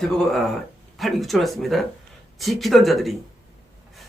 대보고 아, 806절 맞습니다. 지키던 자들이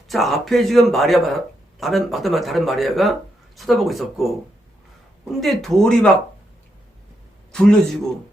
자 앞에 지금 마리아 다른 마다마 다른 마리아가 쳐다보고 있었고 근데 돌이 막 굴려지고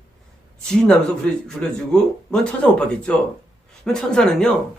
지인 나면서 굴려지고 뭔 천사 못 받겠죠. 그럼 천사는요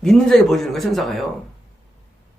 믿는 자에게 보여주는 거 천사가요.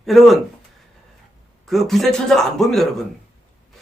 여러분 그 부자의 천사가 안 보입니다, 여러분.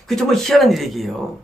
그 정말 희한한 일이에요.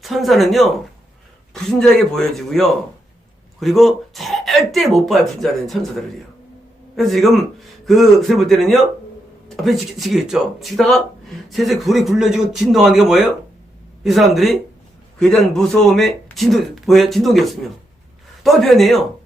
천사는요 부신자에게 보여지고요. 그리고 절대 못 봐요, 부자는 천사들을요. 그래서 지금 그, 소리 볼 때는요, 앞에 지, 지겠죠. 지다가 세상에 돌이 굴려지고 진동하는 게 뭐예요? 이 사람들이 그에 대한 무서움에 진동, 뭐예요? 진동되었으며. 똑같은 표현이에요.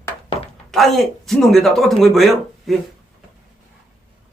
땅이 진동되다. 똑같은 거예요. 뭐예요? 예.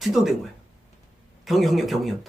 진동된 거예요. 경영, 경영.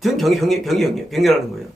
전 경영, 경영, 경영, 경영, 경영하는 거예요.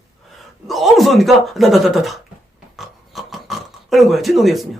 너무 무서우니까, 나, 나, 나, 나, 나. 그런 거예요. 진동되었으며.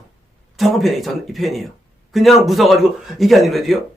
정확한 표현이에요. 전, 이 표현이에요. 그냥 무서워가지고, 이게 아니라도요.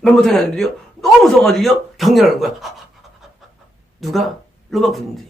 말 못하는 아니라도요. 너무 무서워가지고요. 경련하는 거야. 누가? 로마 군인들이.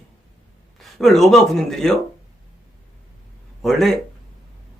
로마 군인들이요. 원래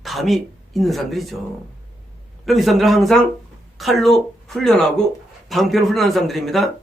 담이 있는 사람들이죠. 그럼 이 사람들은 항상 칼로 훈련하고 방패로 훈련한 사람들입니다.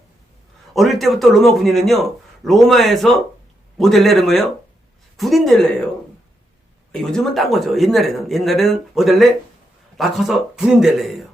어릴 때부터 로마 군인은요. 로마에서 모델레는 뭐예요? 군인 될래요. 요즘은 딴 거죠. 옛날에는 옛날에는 모델레 나 커서 군인 될래예요.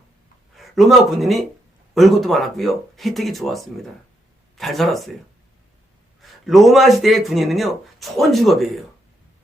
로마 군인이 월급도 많았고요. 혜택이 좋았습니다. 잘 살았어요. 로마 시대의 군인은요, 좋은 직업이에요.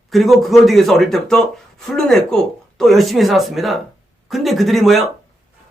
그리고 그걸 위해서 어릴 때부터 훈련했고, 또 열심히 살았습니다. 근데 그들이 뭐야?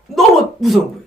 너무 무서운 거예요.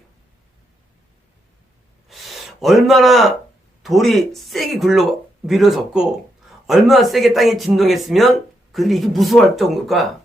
얼마나 돌이 세게 굴러 밀어섰고, 얼마나 세게 땅에 진동했으면 그들이 이게 무서워할 정도일까?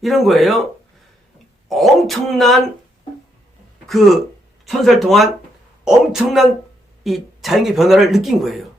이런 거예요. 엄청난 그 천설 동안 엄청난 이 자연계 변화를 느낀 거예요.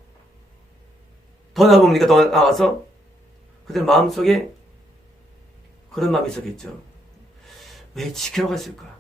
더 나아봅니까? 더 나아가서 그들 마음속에 그런 마음이 있었겠죠. 왜 지키라고 했을까?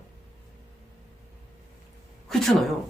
그렇잖아요.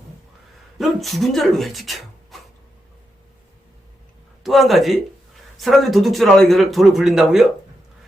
여러분 죽은 자를 왜 지켜요? 또 한 가지 사람들이 도둑질 하려 이걸 돌을 굴린다고요?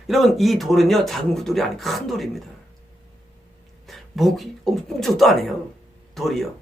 여러분 이 돌은요 작은 돌이 아니 큰 돌입니다. 목이 안 해요. 돌이요.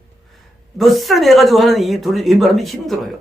몇 사람이 해가지고 하는 이 돌을 웬만하면 힘들어요.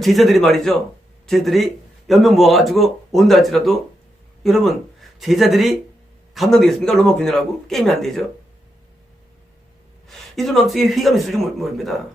제자들이 말이죠. 제자들이 몇 명 모아가지고 온다 할지라도 여러분 제자들이 감당되겠습니까? 로마 군이라고 게임이 안 되죠. 이들 마음속에 회감이 있을지 모릅니다.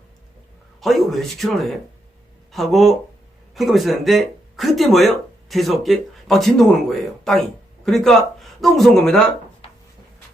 아 이거 왜 시키라래? 하고 회감이 있었는데 그때 뭐예요? 재수 없게 막 진동 오는 거예요. 땅이. 그러니까 너무 무서운 겁니다.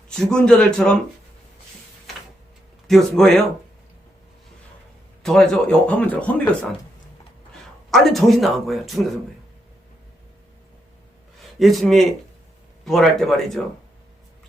죽은 자들처럼 되었으면 뭐예요? 저가 저한 문자로 헌비별산 완전 정신 나간 거예요. 죽은 자들 뭐예요? 예수님이 부활할 때 말이죠.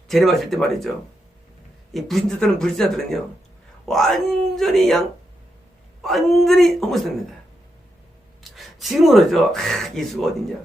재림하실 때 말이죠. 이 불신자들은 불신자들은요. 완전히 양 완전히 허무했습니다. 지금 그러죠. 아, 예수가 어딨냐.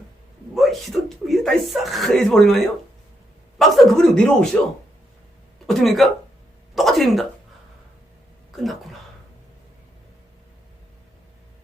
뭐 희도 이게 다 있어. 예수 버리면요. 막상 그분이 내려오셔. 어떻습니까? 똑같이 됩니다. 끝났구나.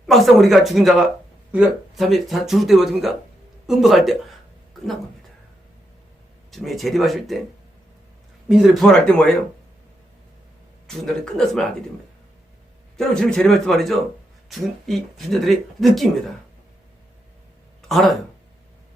막상 우리가 죽은 자가 우리가 잠이 죽을 때 어떻습니까? 음박할 때 끝난 겁니다. 주님이 재림하실 때 민들이 부활할 때 뭐예요? 죽은 자들이 끝났음을 알게 됩니다. 여러분 주님이 재림할 때 말이죠. 죽은 이 죽은 자들이 느낍니다. 알아요.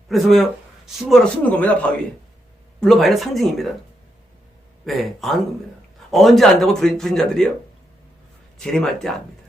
그래서 왜요? 숨어라 숨는 겁니다. 바위에. 물론 바위는 상징입니다. 왜? 아는 겁니다. 언제 안다고 부린 자들이요? 재림할 때 압니다.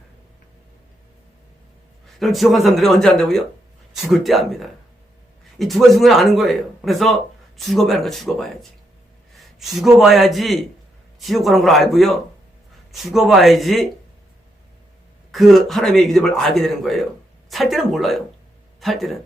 그럼 지옥 간 사람들이 언제 안다고요? 죽을 때 압니다. 이 두 가지 중에 아는 거예요. 그래서 죽어봐야 하는 거 죽어봐야지. 죽어봐야지 지옥 가는 걸 알고요. 죽어봐야지 그 하나님의 믿음을 알게 되는 거예요. 살 때는 몰라요. 살 때는.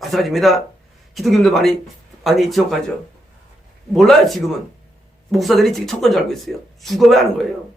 마찬가지입니다. 기독교인도 많이, 많이 지옥 가죠. 몰라요, 지금은. 목사들이 지금 천건 줄 알고 있어요. 죽어봐야 하는 거예요.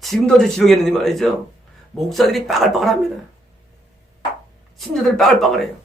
지금도 저 지옥에 있는 말이죠. 목사들이 빠글빠글합니다. 신자들 빠글빠글해요.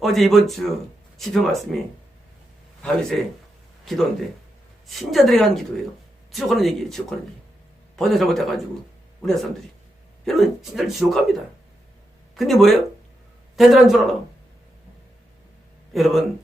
어제 이번 주 시편 말씀이 다윗의 기도인데 신자들이 한 기도예요. 지옥하는 얘기예요. 지옥하는 얘기. 번역 잘못해가지고 우리나라 사람들이 여러분 신자들 지옥 갑니다. 근데 뭐예요? 대단한 줄 알아. 여러분,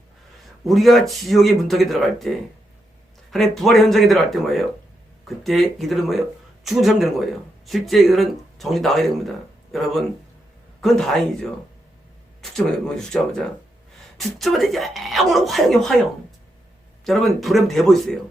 우리가 지옥의 문턱에 들어갈 때, 하나님 부활의 현장에 들어갈 때 뭐예요? 그때 이들은 뭐예요? 죽은 사람 되는 거예요. 실제 이들은 정신 나가야 됩니다. 여러분, 그건 다행이죠. 죽자마자, 뭐 죽자마자. 죽자마자 영원한 화영이 화영. 여러분, 불에 대보 있어요.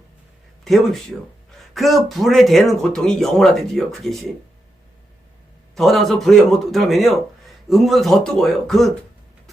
대보십시오. 그 불에 대는 고통이 영원하대요, 그것이. 더 나가서 불에 연못 들어가면요, 음보다 더 뜨거워요. 그,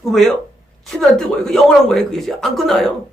그 뭐예요? 치면 뜨거워요. 그 영원한 거예요, 그것이. 안 끝나요.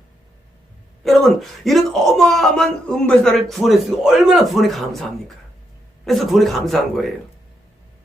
여러분, 이런 어마어마한 음부에서 나를 구원했으니까 얼마나 구원에 감사합니까? 그래서 구원에 감사한 거예요.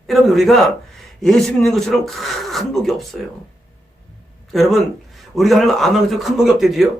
여러분, 우리가 예수 믿는 것처럼 큰 복이 없어요. 여러분, 우리가 하나님 아만 것처럼 큰 복이 없대지요?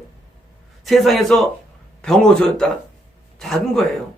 세상에서 병으로 주었다. 작은 거예요.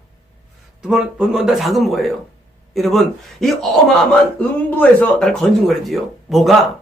돈 번다 작은 거예요. 여러분, 이 어마어마한 음부에서 날 건진 거라지요. 뭐가?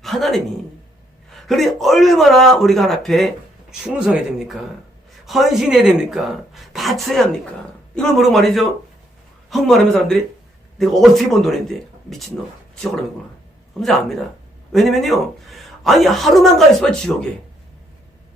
하나님이. 그러니 얼마나 우리가 하나 앞에 충성해야 됩니까? 헌신해야 됩니까? 바쳐야 합니까? 이걸 모르고 말이죠. 헛말하면 사람들이 내가 어떻게 번 돈인데 미친놈 지옥으로 가는구나. 엄청 압니다. 왜냐면요. 아니 하루만 가 있어봐 지옥에.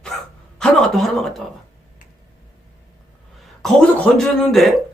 하루만 갔다 와, 하루만 갔다 와봐. 거기서 건져냈는데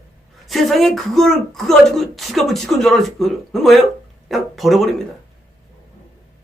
세상에 그걸 그거 가지고 지가 뭐 지건 줄 알아 그걸 뭐예요? 그냥 버려버립니다.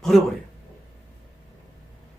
버려버려요.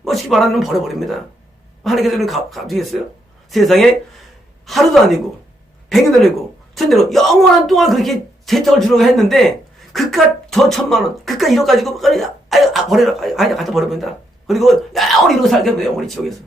멋있게 말하면 버려버립니다. 하나님께서는 갚으겠어요? 세상에 하루도 아니고 백년도 아니고 천대로 영원한 동안 그렇게 재정을 주려고 했는데 그깟 저 천만 원 그깟 이거 가지고 아니 아 버려라 아니 갖다 버려버린다. 그리고 영원히 이러고 살게 합니다. 영원히 지옥에서.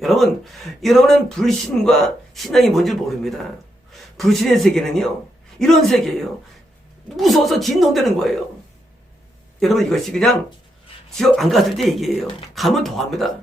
여러분 여러분은 불신과 신앙이 뭔지 모릅니다. 불신의 세계는요 이런 세계예요. 무서워서 진동되는 거예요. 여러분 이것이 그냥 지옥 안 갔을 때 얘기예요. 가면 더 합니다.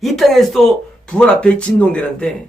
이 땅에서도 부활 앞에 진동되는데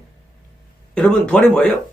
여러분 부활이 뭐예요?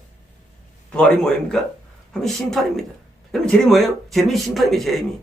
부활이 뭐입니까? 하면 심판입니다. 여러분 재림이 뭐예요? 재림이 심판입니다. 재림이.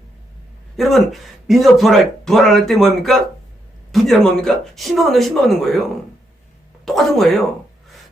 여러분 민족 부활할 부활할 때 뭐입니까? 분이란 뭡니까? 심판받는 심판받는 거예요. 똑같은 거예요.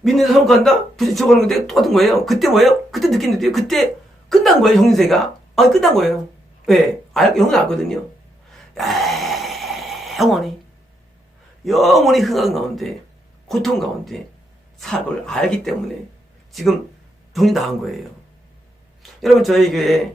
믿는 사람 간다? 부지 죽어가는 건데 똑같은 거예요. 그때 뭐예요? 그때 느꼈는데요. 그때 끝난 거예요. 형세가. 아 끝난 거예요. 왜? 알, 형은 알거든요. 영원히 영원히 흥한 가운데 고통 가운데 삶을 알기 때문에 지금 돈이 나은 거예요. 여러분 저희 교회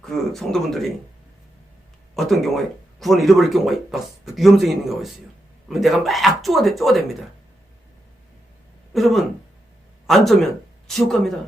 그 성도분들이 어떤 경우에 구원을 잃어버릴 경우가 막 위험성이 있는 경우가 있어요. 내가 막 쪼아대, 쪼아댑니다. 여러분, 안 쩌면 지옥 갑니다.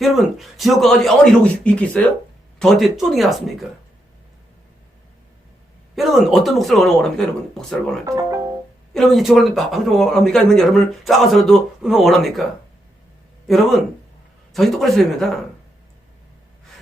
여러분, 지옥 가가지고 영원히 이러고 있겠어요? 저한테 쪼는 게 낫습니까? 여러분 어떤 목사를 원합니까? 여러분 목사를 원할 때 여러분 이쪽을 방송 원합니까? 아니면 여러분을 쫙가서라도 원합니까? 여러분 저희 똑같이 됩니다.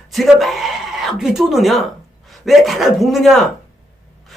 제가 막왜 쪼느냐? 왜 다날 볶느냐?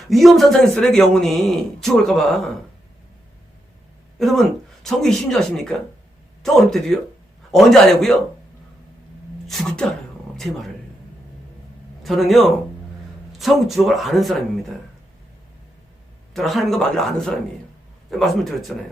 위험산상에 쓰레기 영혼이 죽을까봐. 여러분 천국이 쉬운 줄 아십니까? 저 어릴 때도요. 언제 아냐고요? 죽을 때 알아요. 제 말을. 저는요. 천국 지옥을 아는 사람입니다. 저는 하나님과 마귀를 아는 사람이에요. 말씀을 드렸잖아요.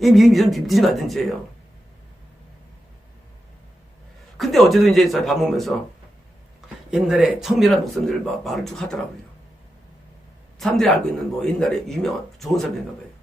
이 믿음 믿지 말든지예요. 근데 어제도 이제 저희 밥 먹으면서 옛날에 청밀한 목사님들 막 말을 쭉 하더라고요. 사람들이 알고 있는 뭐 옛날에 유명한 좋은 사람인가 봐요.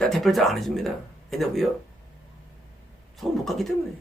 내가 대표를 잘 안 해줍니다. 왜냐고요? 소문 못 갔기 때문에요.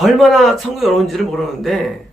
얼마나 천국이 어려운지를 모르는데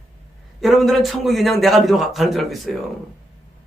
여러분들은 천국이 그냥 내가 믿어 가는 줄 알고 있어요.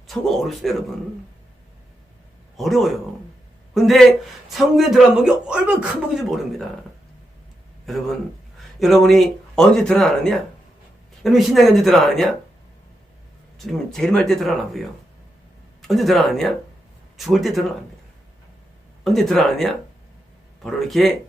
천국 어렵습니다, 여러분. 어려워요. 근데 천국에 들어간 복이 얼마나 큰 복인지 모릅니다. 여러분, 여러분이 언제 드러나느냐? 여러분 신앙이 언제 드러나느냐? 주님 재림할 때 드러나고요. 언제 드러나느냐? 죽을 때 드러납니다. 언제 드러나느냐? 바로 이렇게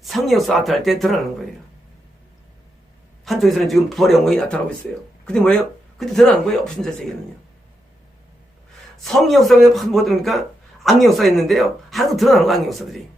성령 역사 나타날 때 드러나는 거예요. 한쪽에서는 지금 부활의 영광이 나타나고 있어요. 근데 뭐예요? 근데 드러나는 거예요. 무슨 자 세계는요. 성의 역사가 뭐가 됩니까? 악의 역사가 있는데요. 항상 드러나는 거 악의 역사들이.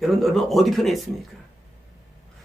여러분 얼마나 어디 편에 있습니까?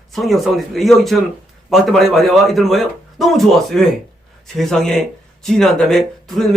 성의 역사가 있습니까? 이여기처럼 막대 마리아 마리아와 이들 뭐예요? 너무 좋았어요. 왜? 세상에 지인 한 다음에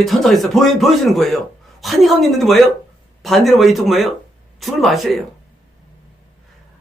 천사가 있어 보여, 보여주는 거예요. 환희 가운데 있는데 뭐예요? 반대로 뭐 이쪽 뭐예요? 죽을 맛이에요.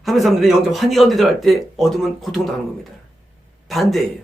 하면 사람들은 영적 환희 가운데 들어갈 때 어둠은 고통당하는 겁니다. 반대예요.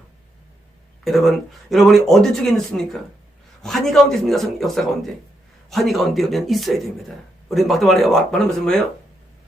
여러분, 여러분이 어디 쪽에 있습니까? 환희 가운데 있습니까? 성- 역사 가운데. 환희 가운데 우리는 있어야 됩니다. 우리 막다 말이야, 말하는 것은 뭐예요?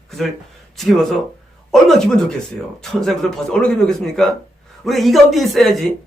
그것을 지키면서 얼마나 기분 좋겠어요. 천사의 무을 벗어 얼마나 기분 좋겠습니까? 우리가 이 가운데 있어야지.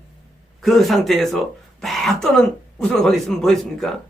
그 상태에서 막 떠는 우승을 가운데 있으면 뭐 했습니까?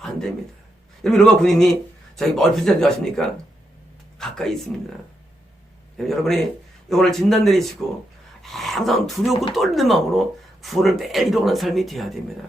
안 됩니다. 여러분, 로마 군인이 자기 줄 아십니까? 가까이 있습니다. 여러분이 이거를 진단 내리시고 항상 두렵고 떨리는 마음으로 구원을 매일 이루어가는 삶이 되어야 됩니다.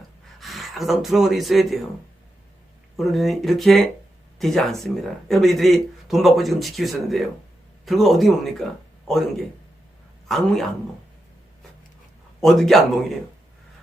항상 것이 있어야 돼요. 우리는 이렇게 되지 않습니다. 여러분 이들이 돈 받고 지금 지키고 있었는데요. 결국 게 뭡니까? 얻은 게 악몽이 악몽. 얻은 게 악몽이에요.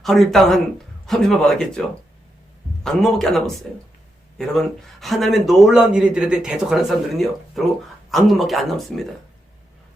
하루 일당 한 30만 받았겠죠. 악몽밖에 안 남았어요. 여러분 하나님의 놀라운 일들에 대적하는 사람들은요. 결국 악몽밖에 안 남습니다.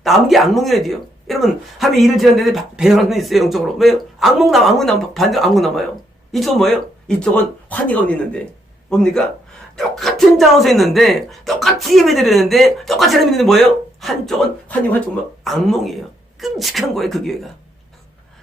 남은 게 악몽이라 돼요. 여러분, 하면 일을 지났는데 배열하는 게 있어요, 영적으로. 왜요? 악몽 남, 악몽 남, 반대로 악몽 남아요. 이쪽은 뭐예요? 이쪽은 환희가 있는데. 뭡니까? 똑같은 장소에 있는데, 똑같이 예배 드리는데, 똑같이 하나님 있는데 뭐예요? 한쪽은 환희, 한쪽은 뭐? 악몽이에요. 끔찍한 거예요, 그 교회가.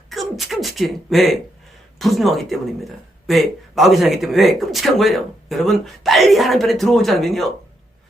끔찍끔찍해. 왜? 불순종하기 때문입니다. 왜? 마귀 신하기 때문에. 왜? 끔찍한 거예요. 여러분, 빨리 하나님 편에 들어오지 않으면요.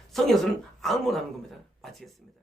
성경에서는 악몽 하는 겁니다. 마치겠습니다.